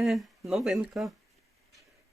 мене новинка.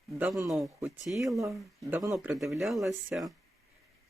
Давно хотіла, давно придивлялася,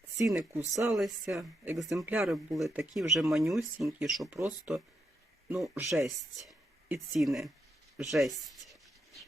ціни кусалися, екземпляри були такі вже манюсінькі, що просто ну, жесть. І ціни жесть.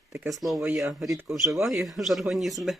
Таке слово я рідко вживаю, жаргонізми.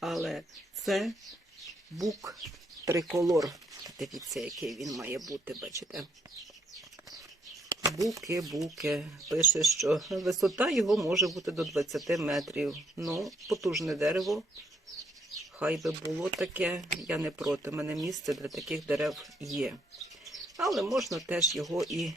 Але це бук триколор. Дивіться, який він має бути, бачите. Буки, буки. Пише, що висота його може бути до 20 метрів. Ну, потужне дерево. Хай би було таке, я не проти. У мене місце для таких дерев є. Але можна теж його і,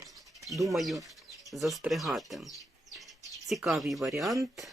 думаю, застригати. Цікавий варіант.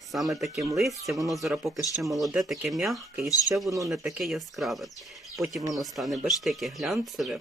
Саме таким листям, воно зараз поки ще молоде, таке м'яке, і ще воно не таке яскраве. Потім воно стане баштики глянцеве,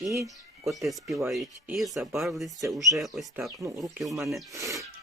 і коти співають, і забарвиться уже ось так. Ну, руки у мене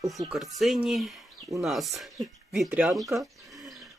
у фукарцині, у нас вітрянка,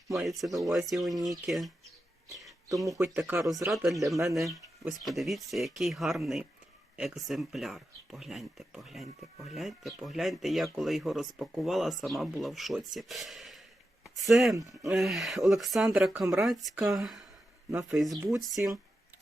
мається на увазі уніки. Тому хоч така розрада для мене, ось подивіться, який гарний екземпляр. Погляньте, погляньте, погляньте, погляньте. Я коли його розпакувала, сама була в шоці. Це е, Олександра Камрацька на Фейсбуці.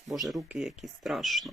Боже, руки які страшно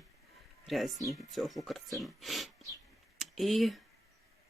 грязні від цього фукарцину. І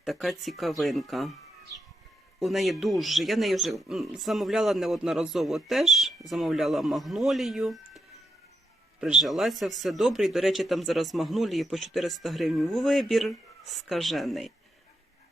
така цікавинка. У неї дуже. Я неї вже замовляла неодноразово теж. Замовляла магнолію. Прижилася, все добре. І, до речі, там зараз магнолії по 400 гривень. Вибір скажений.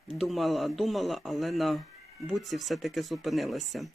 Думала, думала, але на буці все-таки зупинилася.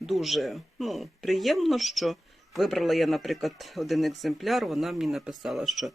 Дуже ну, приємно, що вибрала я, наприклад, один екземпляр. Вона мені написала, що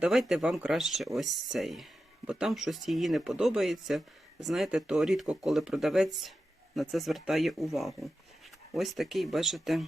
давайте вам краще ось цей, бо там щось їй не подобається. Знаєте, то рідко коли продавець на це звертає увагу. Ось такий, бачите,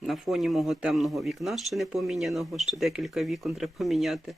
на фоні мого темного вікна, ще не поміняного, ще декілька вікон треба поміняти.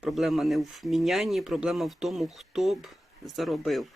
Проблема не в мінянні, проблема в тому, хто б заробив.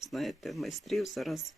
Знаєте, майстрів зараз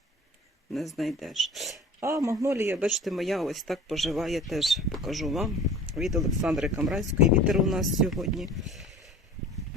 не знайдеш. А магнолія, бачите, моя ось так поживає теж. Покажу вам від Олександри Камрайської. Вітер у нас сьогодні.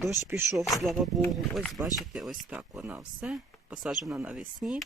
Дощ пішов, слава Богу. Ось бачите, ось так вона все. Посаджена навесні.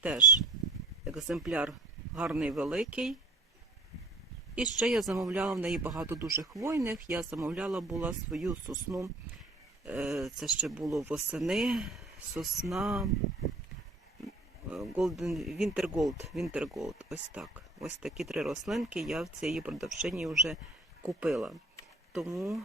Теж екземпляр гарний, великий. І ще я замовляла в неї багато дуже хвойних. Я замовляла була свою сосну. Е, Це ще було восени. Сосна е, Golden, Winter Gold, Winter Gold. Ось так. Ось такі три рослинки я в цій продавчині вже купила. Тому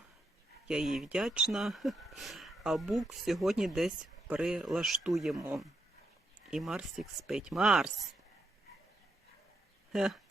я їй вдячна. А бук сьогодні десь прилаштуємо. І Марсік спить. Марс!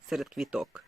Серед квіток.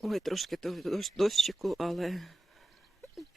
Ой, трошки дощику, але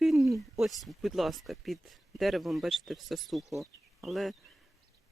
він, ось, будь ласка, під деревом, бачите, все сухо. Але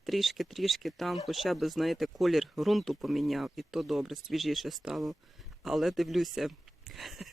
трішки-трішки там хоча б, знаєте, колір ґрунту поміняв, і то добре, свіжіше стало. Але дивлюся,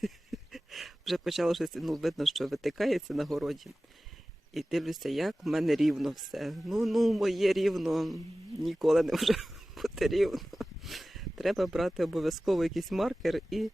вже почало щось, ну, видно, що витикається на городі. І дивлюся, як в мене рівно все. Ну, ну, моє рівно ніколи не може бути рівно. Треба брати обов'язково якийсь маркер і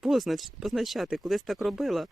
познач, позначати. Колись так робила,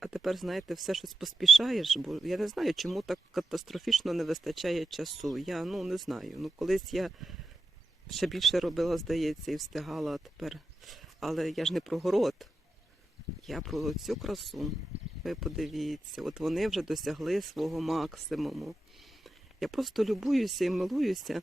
а тепер, знаєте, все щось поспішаєш, бо я не знаю, чому так катастрофічно не вистачає часу. Я ну не знаю. Ну, колись я ще більше робила, здається, і встигала а тепер. Але я ж не про город. Я про цю красу. Ви подивіться, от вони вже досягли свого максимуму. Я просто любуюся і милуюся.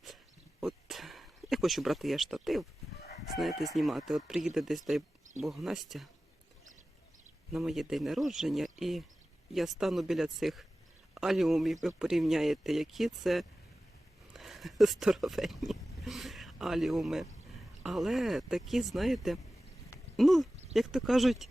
От не хочу брати я штатив, знаєте, знімати. От приїде десь, дай Бог, Настя на моє день народження, і я стану біля цих аліумів, ви порівняєте, які це здоровенні аліуми. Але такі, знаєте, ну, як то кажуть,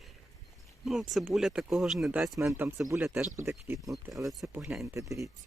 ну, цибуля такого ж не дасть. У мене там цибуля теж буде квітнути, але це погляньте, дивіться.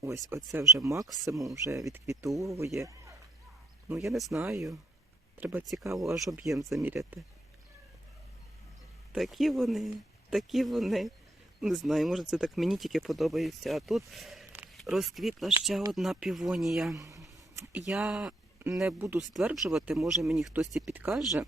Ось, оце вже максимум, вже відквітовує. Ну, я не знаю. Треба цікаво аж об'єм заміряти. Такі вони, такі вони. Не знаю, може це так мені тільки подобається. А тут розквітла ще одна півонія. Я не буду стверджувати, може мені хтось і підкаже.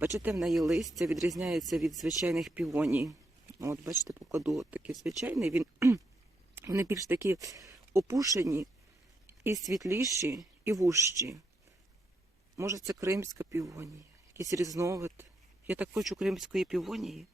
Бачите, в неї листя відрізняється від звичайних півоній. От, бачите, покладу от такий звичайний. Він Вони більш такі опушені і світліші, і вужчі. Може, це кримська півонія, якийсь різновид. Я так хочу кримської півонії.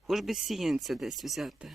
Хоч би сіянця десь взяти.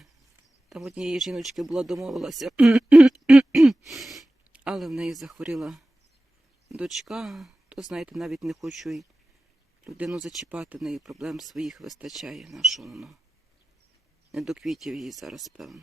Там однієї жіночки була домовилася, але в неї захворіла дочка, то, знаєте, навіть не хочу й людину зачіпати, в неї проблем своїх вистачає. На що воно? Не до квітів їй зараз, певно.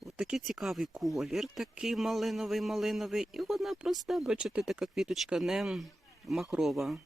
От такий цікавий колір, такий малиновий, малиновий. І вона проста, бачите, така квіточка не махрова.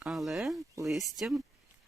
Але листям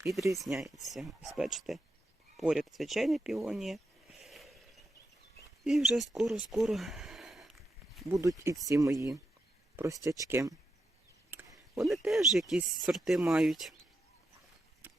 відрізняється. Ось бачите, поряд звичайна піонія. І вже скоро-скоро будуть і ці мої простячки. Вони теж якісь сорти мають.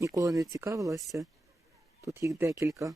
Ніколи не цікавилася. Тут їх декілька.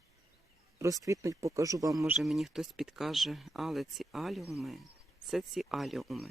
Розквітнуть, покажу вам, може мені хтось підкаже. Але ці аліуми, це ці аліуми.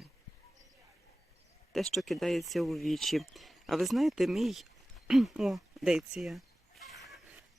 Те, що кидається у вічі. А ви знаєте, мій о, дейція.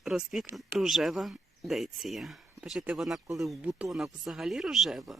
Розквітла рожева дейція. Бачите, вона коли в бутонах взагалі рожева,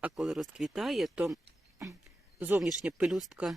а коли розквітає, то зовнішня пелюстка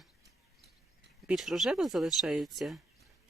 більш рожева залишається,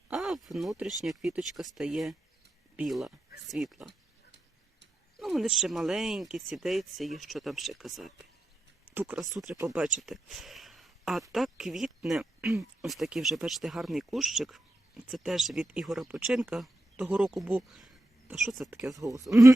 а внутрішня квіточка стає біла, світла. Ну, вони ще маленькі, ці дейції, що там ще казати. Ту красу треба побачити. А так квітне, ось такий вже, бачите, гарний кущик. Це теж від Ігора Починка. Того року був. Та що це таке з голосом?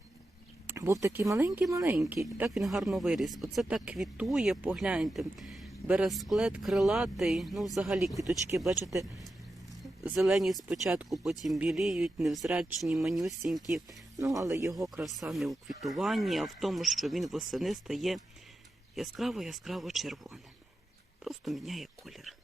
був такий маленький-маленький, і так він гарно виріс. Оце так квітує, погляньте. Бересклет крилатий, ну, взагалі квіточки, бачите, зелені спочатку, потім біліють, невзрачні, манюсінькі. Ну, але його краса не у квітуванні, а в тому, що він восени стає яскраво-яскраво червоним. Просто міняє колір.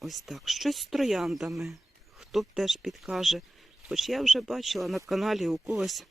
Ось так. Щось з трояндами. Хто теж підкаже. Хоч я вже бачила на каналі у когось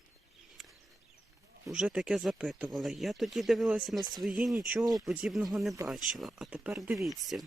вже таке запитувала. Я тоді дивилася на свої, нічого подібного не бачила. А тепер дивіться,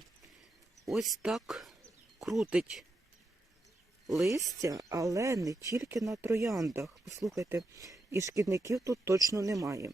ось так крутить листя, але не тільки на трояндах. Послухайте, і шкідників тут точно немає.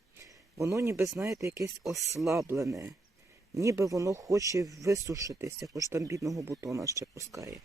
Воно ніби, знаєте, якесь ослаблене, ніби воно хоче висушитися, хоч там бідного бутона ще пускає.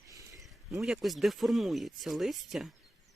Ну, якось деформується листя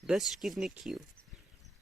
без шкідників.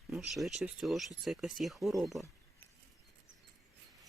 Ну, швидше всього, що це якась є хвороба.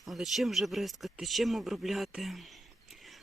Але чим вже бризкати, чим обробляти?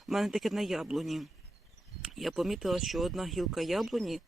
У мене таке на яблуні. Я помітила, що одна гілка яблуні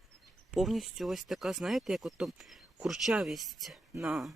повністю ось така, знаєте, як ото курчавість на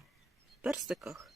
персиках.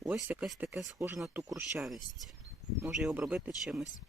Ось якась таке схоже на ту курчавість. Може її обробити чимось.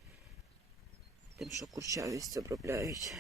Тим, що курчавість обробляють.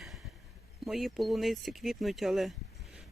Мої полуниці квітнуть, але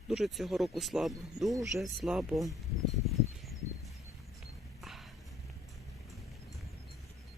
дуже цього року слабо. Дуже слабо.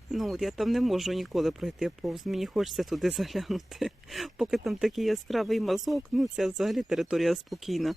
Ну, от я там не можу ніколи пройти повз. Мені хочеться туди заглянути. Поки там такий яскравий мазок, ну це взагалі територія спокійна.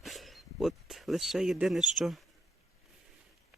От лише єдине, що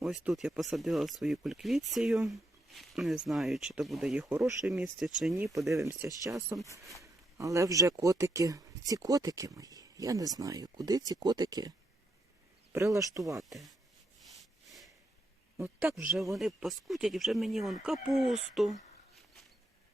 ось тут я посадила свою кульквіцію. Не знаю, чи то буде їй хороше місце, чи ні. Подивимося з часом. Але вже котики, ці котики мої, я не знаю, куди ці котики прилаштувати. От так вже вони паскутять, вже мені вон капусту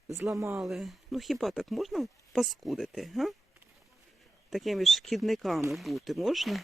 зламали. Ну хіба так можна паскудити, га? Такими шкідниками бути можна?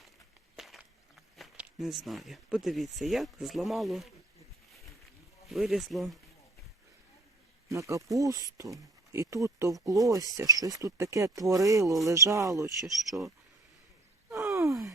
Не знаю. Подивіться, як зламало, вилізло на капусту. І тут товклося, щось тут таке творило, лежало чи що. Ай,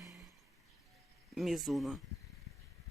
мізуна.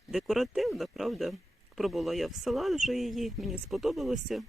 Декоративна, правда? Пробувала я в салат вже її, мені сподобалося.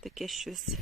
Таке щось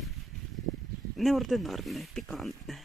неординарне, пікантне.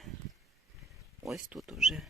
Ось тут вже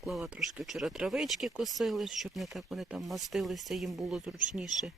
підклала трошки вчора травички косили, щоб не так вони там мастилися, їм було зручніше.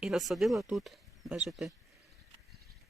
І насадила тут, бачите,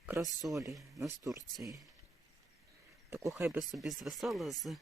красолі на настурції. Таку хай би собі звисала з.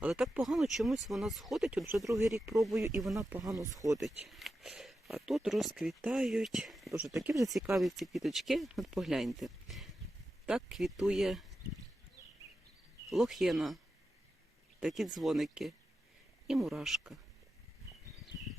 Але так погано чомусь вона сходить. От вже другий рік пробую і вона погано сходить. А тут розквітають. Дуже такі вже цікаві ці квіточки. От погляньте. Так квітує лохина. такі дзвоники і мурашка.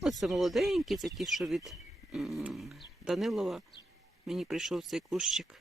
Оце молоденькі, це ті, що від Данилова. Мені прийшов цей кущик.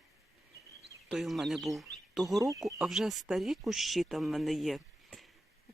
Той у мене був того року, а вже старі кущі там в мене є.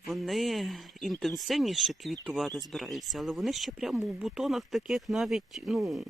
Вони інтенсивніше квітувати збираються, але вони ще прямо в бутонах таких навіть ну,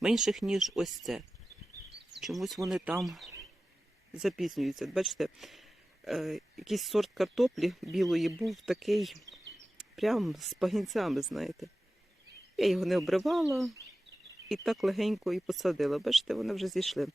менших, ніж ось це. Чомусь вони там запізнюються. Бачите, е, якийсь сорт картоплі білої був такий прям з пагінцями, знаєте. Я його не обривала і так легенько і посадила. Бачите, вони вже зійшли.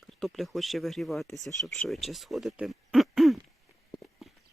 Картопля хоче вигріватися, щоб швидше сходити.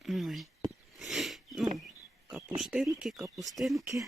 Ой. Ну, капустинки, капустинки.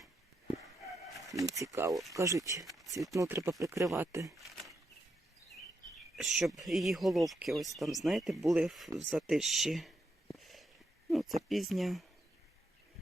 Ну, цікаво. Кажуть, цвітну треба прикривати, щоб її головки ось там, знаєте, були в затиші. Ну, це пізня.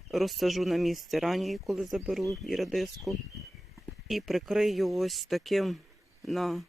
Розсажу на місце ранньої, коли заберу і редиску. І прикрию ось таким на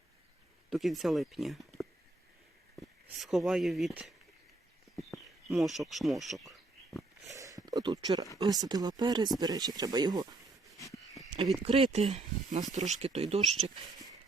до кінця липня. Сховаю від мошок-шмошок. Отут вчора висадила перець, до речі, треба його відкрити. У нас трошки той дощик.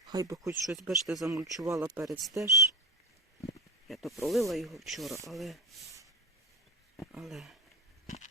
Хай би хоч щось, бачите, замульчувала перець теж. Я то пролила його вчора, але, але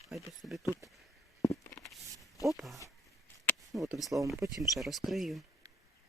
хай би собі тут. Опа! Ну, тим словом, потім ще розкрию,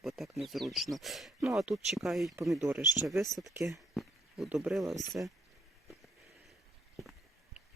бо так незручно. Ну, а тут чекають помідори ще висадки, удобрила все.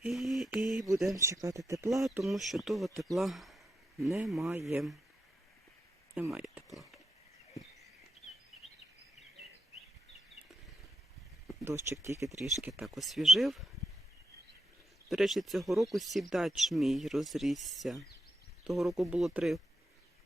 І, і будемо чекати тепла, тому що того тепла немає. Немає тепла. Дощик тільки трішки так освіжив. До речі, цього року сідач мій розрісся. Того року було три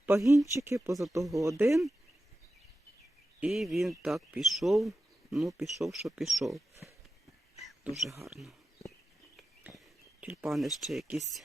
пагінчики, поза того один. І він так пішов, ну, пішов, що пішов. Дуже гарно. Тюльпани ще якісь.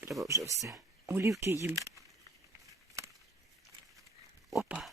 Треба вже все. Олівки їм. Опа.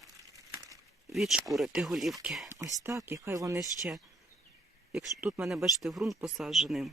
Відшкурити голівки. Ось так. І хай вони ще. Якщо тут в мене, бачите, ґрунт посаджений,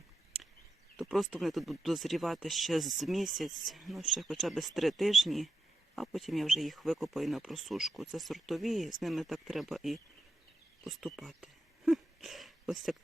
то просто вони тут будуть дозрівати ще з місяць, ну ще хоча б з три тижні, а потім я вже їх викопаю на просушку. Це сортові, з ними так треба і поступати. Ось як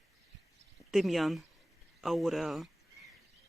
тим'ян ауреа.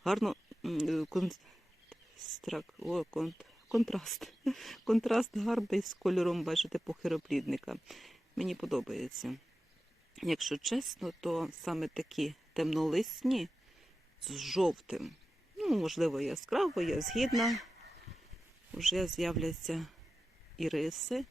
Гарно кон... контраст. Контраст гарний з кольором, бачите, похироплідника. Мені подобається. Якщо чесно, то саме такі темнолисні з жовтим. Ну, можливо, яскраво, я згідна. Вже з'являться іриси.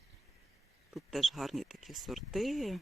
Тут теж гарні такі сорти,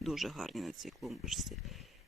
дуже гарні на цій клумбочці.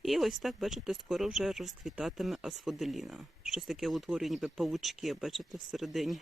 І ось так, бачите, скоро вже розквітатиме асфоделіна. Щось таке утворює, ніби павучки, бачите, всередині.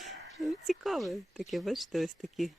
Цікаве таке, бачите, ось такі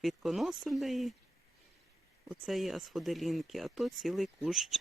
квітконоси в неї. Оце є асфоделінки, а то цілий кущ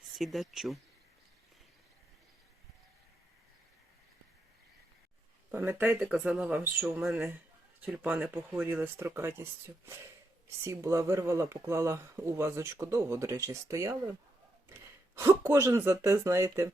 сідачу. Пам'ятаєте, казала вам, що у мене тюльпани похворіли строкатістю. Всі була вирвала, поклала у вазочку довго, до речі, стояли. Кожен зате, знаєте,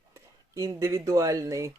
індивідуальний.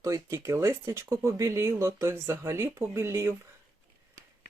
Той тільки листячко побіліло, той взагалі побілів.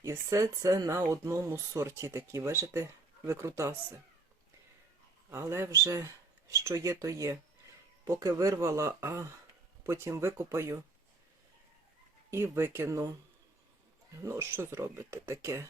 І все це на одному сорті такі, бачите, викрутаси. Але вже що є, то є. Поки вирвала, а потім викопаю і викину. Ну, що зробити таке?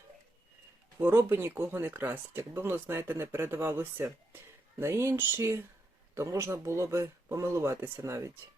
Хвороби нікого не красять. Якби воно, знаєте, не передавалося на інші, то можна було би помилуватися навіть.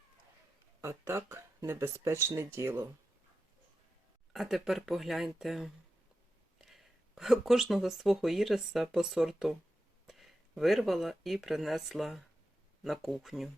А так небезпечне діло. А тепер погляньте. Кожного свого іриса по сорту вирвала і принесла на кухню.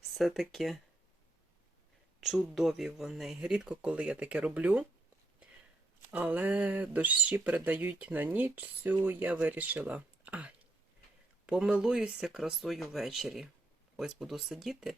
Все-таки чудові вони. Рідко коли я таке роблю, але дощі передають на ніч цю, я вирішила. Ай, помилуюся красою ввечері. Ось буду сидіти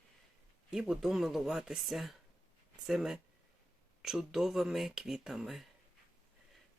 і буду милуватися цими чудовими квітами.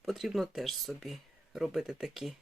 Потрібно теж собі робити такі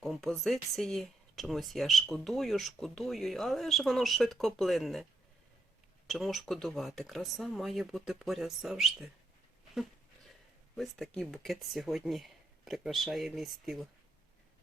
композиції, Чомусь я шкодую, шкодую, але ж воно швидко плинне. Чому шкодувати? Краса має бути поряд завжди. Ось такий букет сьогодні прикрашає мій стіл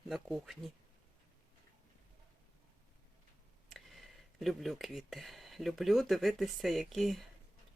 на кухні. Люблю квіти. Люблю дивитися, які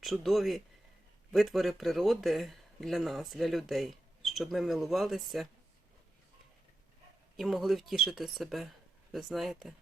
чудові витвори природи для нас, для людей, щоб ми милувалися і могли втішити себе. Ви знаєте,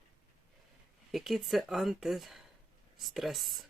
який це антистрес.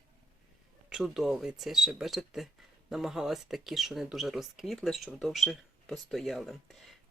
Чудовий. Це ще, бачите, намагалася такі, що не дуже розквітли, щоб довше постояли.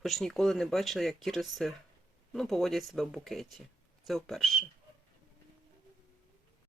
Хоч ніколи не бачила, як кіриси ну, поводять себе в букеті. Це вперше.